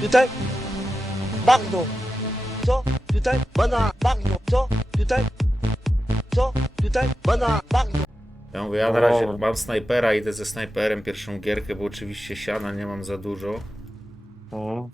Tutaj bagno. Co? Tutaj bana bagno. Co? Tutaj co? Tutaj bana bagno. Ja mówię, ja na O, razie dobra. mam snajpera, idę ze snajperem pierwszą gierkę, bo oczywiście siana nie mam za dużo. Mhm.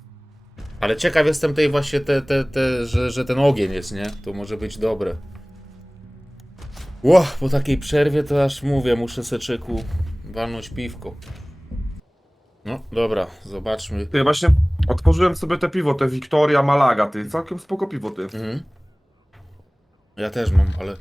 Ale ciekaw jestem tej właśnie, te, te, te, że, że ten ogień jest, nie? To może być dobre. Ło, po takiej przerwie to aż mówię, muszę se czeku walnąć piwko. No, dobra, zobaczmy. Ty, właśnie otworzyłem sobie te piwo, te Victoria Malaga, ty. Całkiem spoko piwo, ty. Mhm. Ja też mam, ale...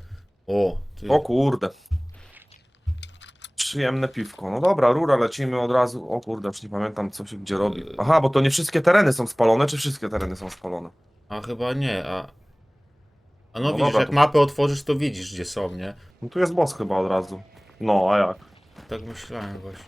O, ty... O kurde. Przyjemne piwko. No dobra, rura, lecimy od razu. O kurde, już nie pamiętam co się gdzie robi. Aha, bo to nie wszystkie tereny są spalone, czy wszystkie tereny są spalone? A chyba nie, a... A no, No widzisz, dobra, jak to- mapę otworzysz, to widzisz, gdzie są, nie? No tu jest boss chyba od razu. No, a jak? Tak myślałem właśnie.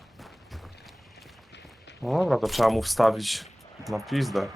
No dobra, to trzeba mu wstawić na pizdę.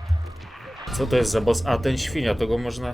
Co to jest za boss? A, ten świnia, to go można...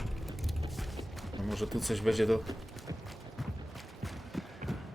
A może tu coś będzie do...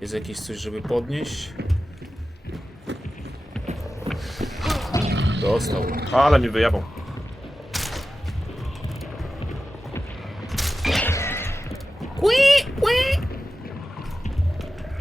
Jest jakieś coś, żeby podnieść? Dostał. Ale mi wyjebał.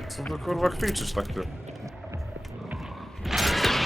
Co ty kurwa kwiczysz tak ty?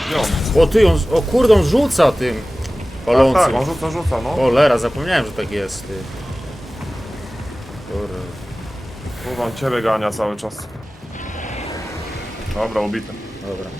Gdzie on? O, ty, on... O kurde, on rzuca tym! Tak, tak, Palącym. on rzuca, rzuca, no. Cholera, zapomniałem, że tak jest, ty. Kurde. Kurwa, on ciebie gania cały czas. Dobra, ubity. Dobra.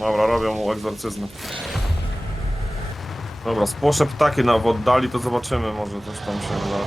Dobra, robią mu egzorcyzmy. Dobra, spłoszę ptaki na w oddali, to zobaczymy, może coś tam się uda.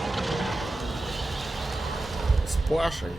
Spłaszaj.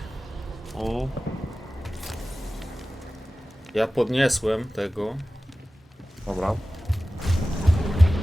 Mm. Ja podniesłem tego. Dobra.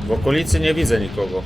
W okolicy nie widzę nikogo.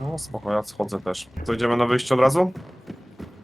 No spoko, ja schodzę też. To idziemy na wyjście od razu?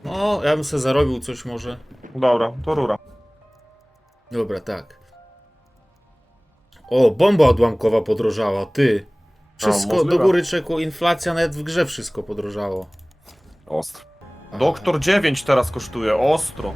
No, ja bym sobie zarobił coś może. Dobra, to rura. Dobra, tak. O, bomba odłamkowa podrożała, ty. Wszystko do możliwe. góry czeku, inflacja nawet w grze wszystko podrożało. Ostro. Aha. Doktor 9 teraz kosztuje, ostro.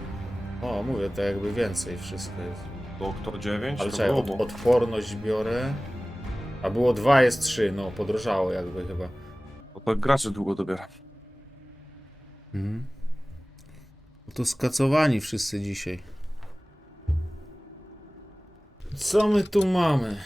O, mówię, to jakby więcej wszystko jest. Doktor 9, Ale to czekaj, od, odporność biorę. A było 2, jest 3, no podrożało jakby chyba. Bo to graczy długo dobiera. Mhm. To skacowani wszyscy dzisiaj. Co my tu mamy?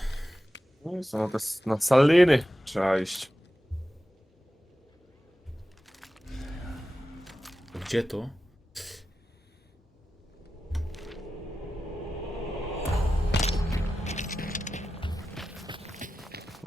No i co, no to jest na saliny trzeba iść. Gdzie to?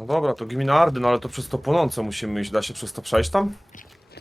No dobra, to gmina Ardy, no ale to przez to płonące musimy iść. Da się przez to przejść tam?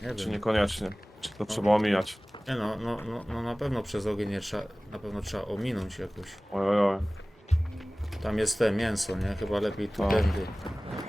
Nie Czy wiem. niekoniecznie? Czy to trzeba omijać? Nie no, no, no, no na pewno przez ogień nie trzeba, na pewno trzeba ominąć jakoś. Oj, oj, oj. Tam jest te mięso, nie? Chyba lepiej tu Tak. tędy.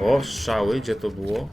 O, strzały, gdzie to było?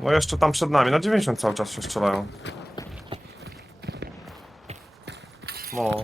No jeszcze tam przed nami, na 90 cały czas się strzelają. No.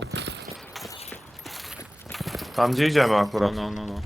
Tam gdzie idziemy No, akurat. no, no, no.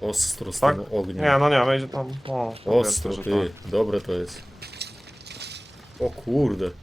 Ostro z Tak? tym ogniem. Nie, no nie, wejdzie tam. O, Ostro, powiedzmy, że ty. Dobre to jest. O kurde. tak.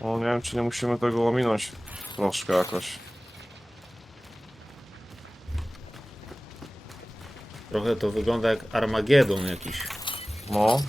O, nie wiem, czy nie musimy tego ominąć troszkę jakoś. Trochę to wygląda jak Armagedon jakiś. No.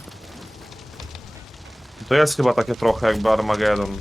To jest chyba takie trochę jakby Armageddon.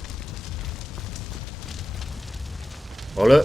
Ale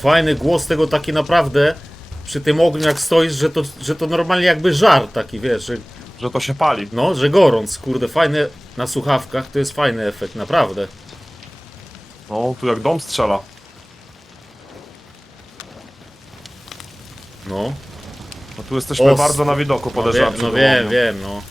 fajny głos tego taki naprawdę przy tym ogniu jak stoisz, że to, że to normalnie jakby żar taki, wiesz, że, Że to się pali. no, że gorąc, kurde, fajne na słuchawkach, to jest fajny efekt, naprawdę. No, tu jak dom strzela. No, No tu jesteśmy Ostro. bardzo na widoku, no, podejrzewam. wiem, no wiem, wiem, no.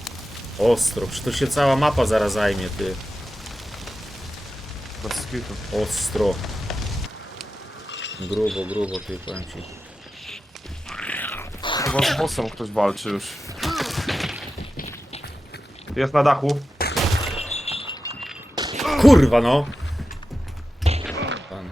Ostro, przecież to się cała mapa zaraz zajmie, ty. Bez kitu. Ostro. Grubo, grubo, ty, powiem ci. Chyba z bossem ktoś walczy już. Jest na dachu. Kurwa, no! Pan.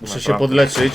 Muszę się podleczyć.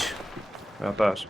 Ja też.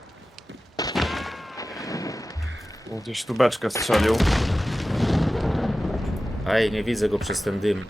Gdzieś tu beczkę strzelił. Aj, nie widzę go przez ten dym.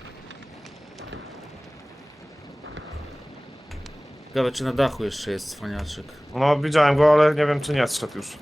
Ciekawe, czy na dachu jeszcze jest cwaniaczek. No widziałem go, ale nie wiem czy nie zszedł już.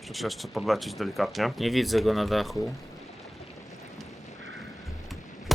Muszę się jeszcze podlecieć delikatnie. Nie widzę go na dachu.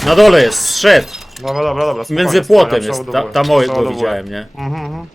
Na dole jest, zszedł! Dobra, dobra, dobra. spokojnie, Między płotem jest, ta, przeładowuję, tam mojego przeładowuję. widziałem, nie? Mhm, mhm.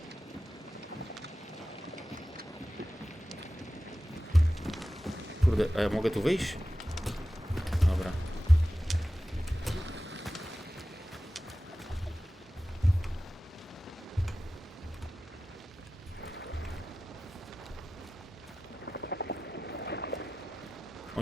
Kurde, a ja mogę tu wyjść?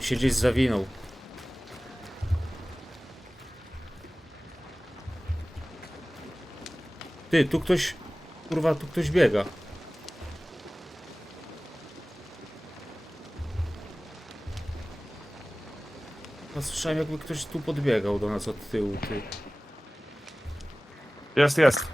Się gdzieś zawinął. Ty, tu ktoś... Kurwa, tu ktoś biega. Ja słyszałem jakby ktoś tu podbiegał do nas od tyłu, ty. Jest, jest.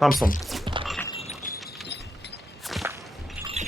Tam są.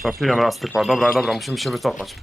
Trafiłem raz typa. Dobra, dobra, musimy się wycofać.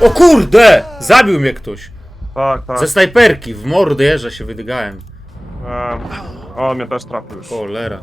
O kurde! Zabił mnie ktoś! Tak, tak. Ze snajperki, w mordę że się wydygałem. Eee, o, mnie też trafił już. Cholera.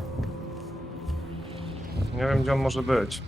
Nie wiem gdzie on może być.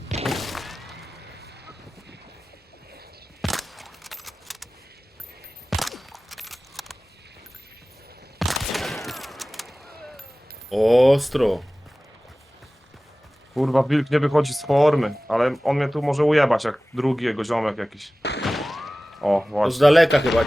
Ostro. Kurwa, wilk nie wychodzi z formy, ale on mnie tu może ujebać jak drugi jego ziomek jakiś. O, To z właśnie. daleka chyba.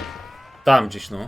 Tam gdzieś, no.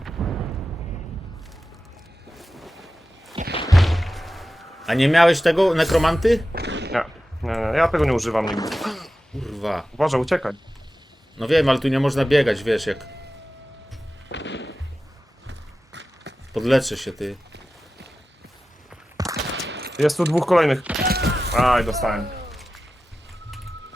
A nie miałeś tego nekromanty? Nie, nie, nie, ja tego nie używam nigdy. Kurwa. Uważaj, uciekaj. No wiem, ale tu nie można biegać, wiesz jak. Podleczę się, ty. Jest tu dwóch kolejnych. Aj, dostałem.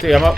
Ty, ja mam...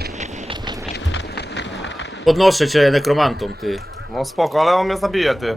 Podnoszę cię nekromantą, ty. No spoko, ale on mnie zabije, ty.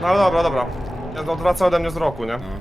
No ale dobra, dobra. Ja odwraca ode mnie wzroku, nie? No.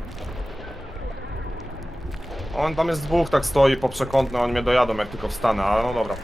On tam jest dwóch, tak stoi po przekątne, oni mnie dojadą jak tylko wstanę, ale no dobra.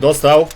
Dostał.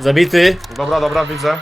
Zabity. Dobra, dobra, widzę.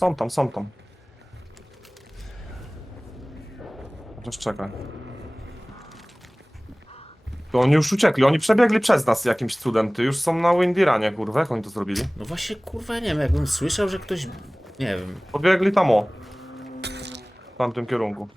Są tam, są tam. Chociaż czekaj. To oni już uciekli, oni przebiegli przez nas jakimś cudem, ty już są na Windiranie, kurwa, jak oni to zrobili? No właśnie, kurwa, nie wiem, jakbym słyszał, że ktoś... Nie wiem. Pobiegli tam o. W tamtym kierunku.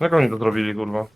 Jak oni to zrobili, kurwa?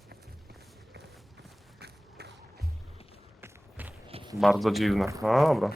Bardzo dziwne. No dobra.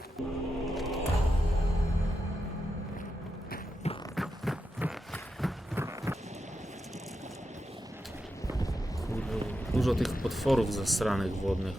Dużo tych potworów zasranych wodnych.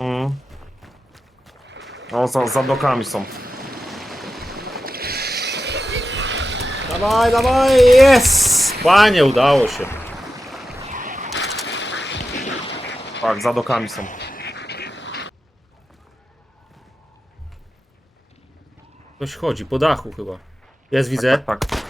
Mm. O, za, za dokami są. Dawaj, dawaj, jest! Panie, udało się. Tak, za dokami są. Ktoś chodzi, po dachu chyba. Jest, widzę. Tak, tak.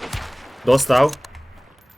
Dostał.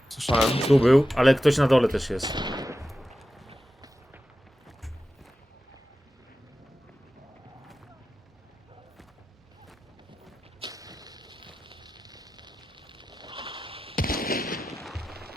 Słyszałem. Tu był, ale ktoś na dole też jest.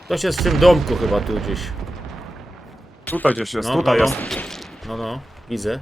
Ktoś jest w tym domku chyba tu gdzieś. Tutaj gdzieś jest, No, tutaj no, jest. No, no, widzę.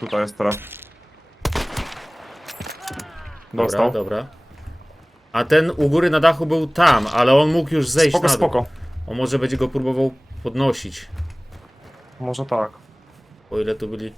Tutaj jest teraz. Dobra, Dostał. dobra. A ten u góry na dachu był tam, ale on mógł już zejść Spoko, na dół. spoko. On może będzie go próbował podnosić. Może tak. O ile tu byli.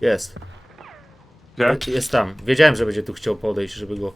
Jest. Gdzie? Jest tam. Wiedziałem, że będzie tu chciał podejść, żeby go.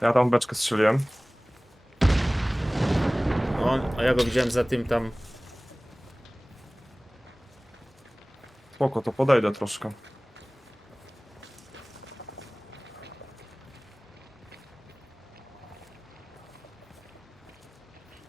Ja tam beczkę strzeliłem. No, a ja go widziałem za tym tam. Spoko, to podejdę troszkę.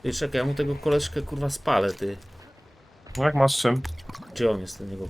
Ty czekaj, ja mu tego koleżkę kurwa spalę, ty. No jak masz czym? Gdzie on jest, ten jego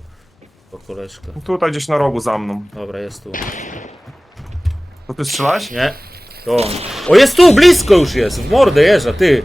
to koleżka? Tutaj gdzieś na rogu za mną. Dobra, jest tu. To ty strzelałeś? Nie? To on. O, jest tu, blisko już jest, w mordę jeżdża, ty.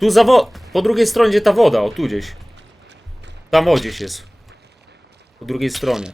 Tu za wo... Po drugiej stronie gdzie ta woda, o tu gdzieś. Tam o gdzieś jest. Po drugiej stronie.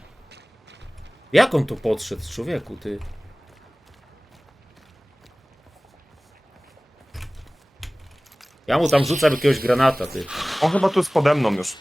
Jak on tu podszedł, człowieku, ty? Ja mu tam rzucam jakiegoś granata, ty. On chyba tu jest pode mną już.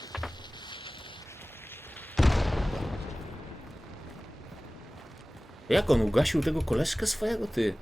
Jak on ugasił tego koleżkę swojego, ty?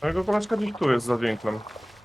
A Jego koleżka gdzieś tu jest za winklem.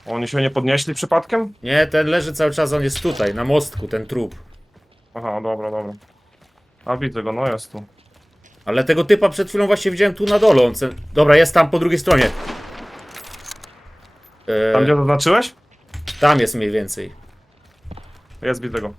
Oni się nie podnieśli przypadkiem? Nie, ten leży cały czas, on jest tutaj, na mostku, ten trup. Aha, dobra, dobra. A widzę go, no jest tu. Ale tego typa przed chwilą właśnie widziałem tu na dole. On se... Dobra, jest tam po drugiej stronie. E, Tam gdzie zaznaczyłeś? Tam jest mniej więcej. Jest, widzę go.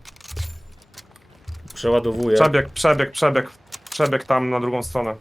Przeładowuję. Przebieg, przebieg, przebieg. Przebieg tam na drugą stronę.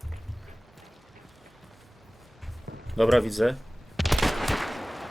Dobra, widzę.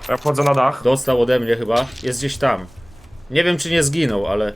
Ja wchodzę na dach. Dostał ode mnie chyba. Jest gdzieś tam. Nie wiem, czy nie zginął, ale...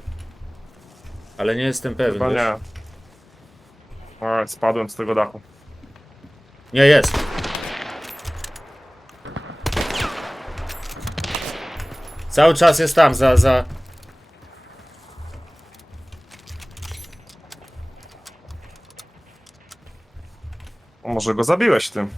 Ale nie jestem pewien. Chyba wiesz? nie. Oj, spadłem z tego dachu. nie jest. Cały czas jest tam, za... za... Może go zabiłeś tym.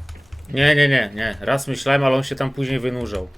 Nie, nie, nie, nie. Raz myślałem, ale on się tam później wynurzał.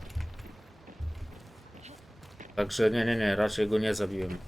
Także nie, nie, nie, raczej go nie zabiłem.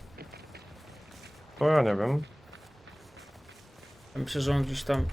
To ja nie wiem. Myślę, że on gdzieś tam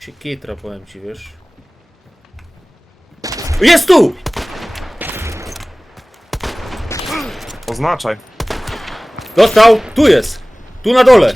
się kitra, powiem ci, wiesz. Jest tu! Oznaczaj. Dostał! Tu jest! Tu na dole!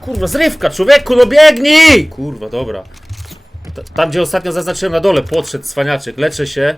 Kurwa, zrywka, człowieku, no biegnij! Kurwa, dobra. Ta- Tam, gdzie ostatnio zaznaczyłem na dole, podszedł cwaniaczek. Leczę się.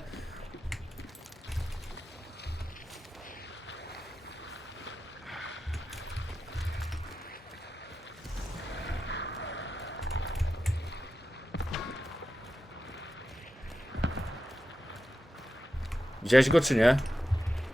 Widziałeś go, czy nie?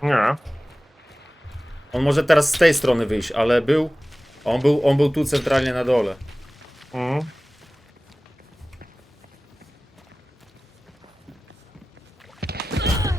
Nie. On może teraz z tej strony wyjść, ale był. On był, on był tu centralnie na dole. Mhm.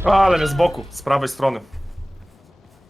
Ale mnie z boku, z prawej strony.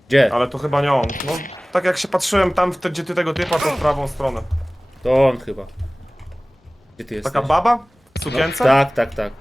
Gdzie? Ale to chyba nie on. No, tak jak się patrzyłem tam, w te, gdzie ty tego typa, to w prawą stronę. To on chyba. Gdzie ty jesteś? Taka baba? W no, sukience? tak, tak, tak.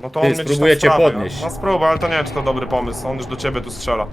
No to Ty, on mnie gdzieś spróbuję tam z cię prawej, podnieść. No, no spróbuj, ale to nie wiem, czy to dobry pomysł. On już do ciebie tu strzela.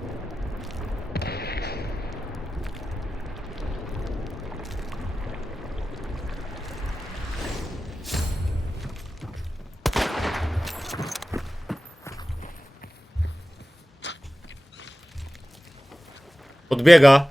Podbiega.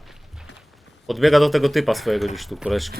Podbiega do tego typa swojego gdzieś tu, koleżki.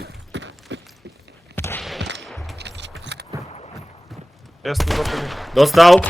Jest tu do tego. Dostał.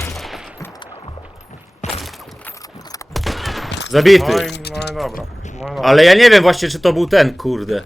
Zabity. No i, no i dobra. No i dobra. Ale ja nie wiem właśnie, czy to był ten, kurde.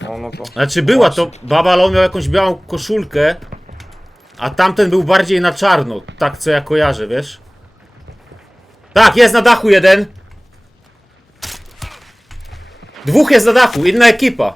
No, no to. Znaczy była to baba, ale on miał jakąś białą koszulkę. A tamten był bardziej na czarno. Tak, co ja kojarzę, wiesz? Tak, jest na dachu jeden. Dwóch jest na dachu, inna ekipa.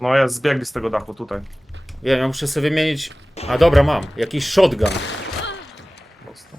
No jest, zbiegli z tego dachu tutaj. Wiem, ja muszę sobie wymienić... A dobra, mam. Jakiś shotgun. Prosto.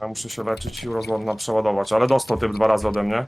Ja muszę się leczyć i rozładna przeładować, ale dostał typ dwa razy ode mnie.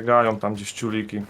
Biegają tam gdzieś ciuliki.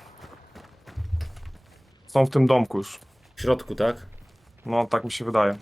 Są w tym domku już. W środku, tak? No, tak mi się wydaje.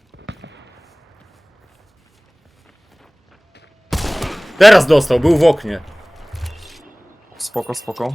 Teraz dostał, był w oknie. Spoko, spoko.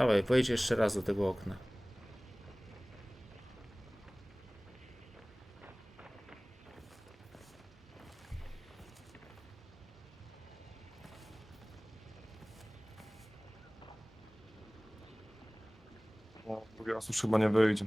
Dawaj, wejdź jeszcze raz do tego okna. No, drugi raz już chyba nie wyjdzie.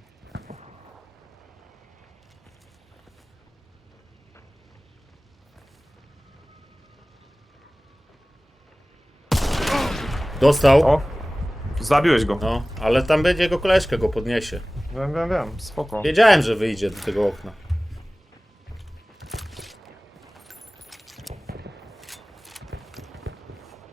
Dostał. O, Zabiłeś go. No, ale tam będzie jego koleżka go podniesie. Wiem, wiem, wiem. Spoko. Wiedziałem, że wyjdzie do tego okna.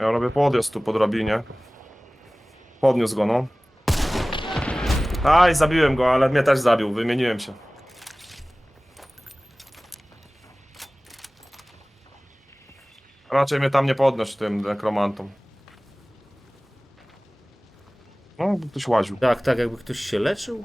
Ja robię podjazd tu po drabinie. Podniósł go, no. Aj, zabiłem go, ale mnie też zabił. Wymieniłem się. Raczej mnie tam nie podnoś tym nekromantą. No, ktoś łaził. Tak, tak, jakby ktoś się leczył.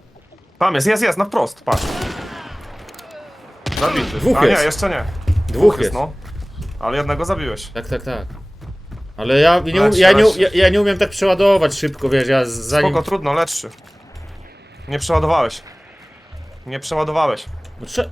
Tam jest, jest, jest, na wprost, patrz. Zabity. Dwóch A jest. nie, jeszcze nie. Dwóch jest. no. Ale jednego zabiłeś. Tak, tak, tak. Ale ja nie, um- ja, nie, ja, ja nie umiem tak przeładować szybko, wiesz, ja zanim... Spoko, trudno, lecz Nie przeładowałeś. Nie przeładowałeś. No, Prze...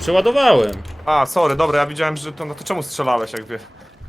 Przeładowałem. A, sorry, dobra, ja widziałem, że to, no to czemu strzelałeś jakby?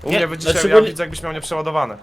U Nie, mnie wy dzisiaj, znaczy, ja nie- widzę jakbyś miał nieprzeładowane.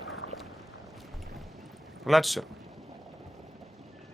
Lecz się.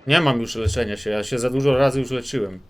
Nie mam już leczenia się, ja się za dużo razy już leczyłem.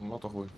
No to chuj.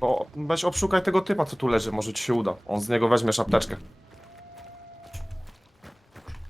O, weź obszukaj tego typa, co tu leży, może ci się uda. On z niego weźmie szapteczkę.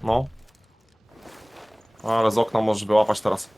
No. Ale z okna możesz wyłapać teraz.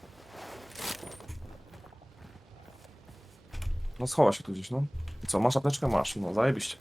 No schowa się tu gdzieś, no. I co, masz apteczkę? Masz, no zajebiście.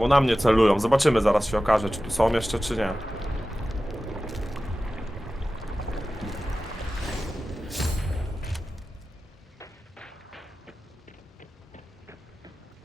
Albo na mnie celują. Zobaczymy, zaraz się okaże, czy tu są jeszcze, czy nie.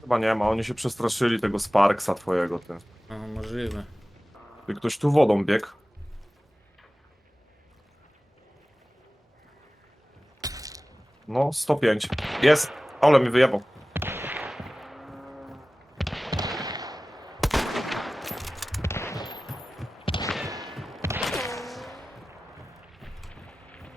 Chyba nie ma, oni się przestraszyli tego Sparksa twojego, ty. No, możliwe. Ty ktoś tu wodą biegł. No, 105. Jest! Ale mi wyjebał.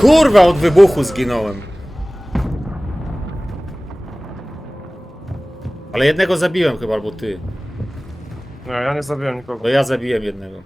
Kurwa, od wybuchu zginąłem. Ale jednego zabiłem chyba, albo ty. Nie, ja nie zabiłem nikogo. To ja zabiłem jednego.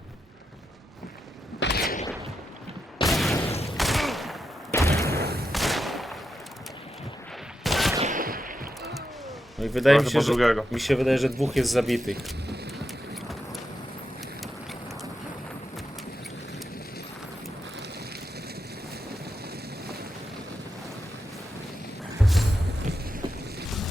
No i wydaje mi Chyba się, że, drugiego. mi się wydaje, że dwóch jest zabitych.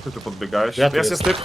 To ty tu podbiegałeś. Ja tu jest, jest typ.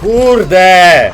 Kurde!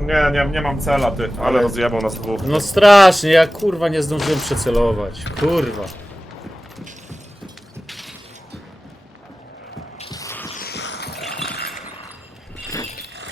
Nie, nie, nie mam cela, ty. Ale rozjebał nas dwóch. No strasznie, ja kurwa nie zdążyłem przecelować. Kurwa.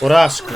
Porażka.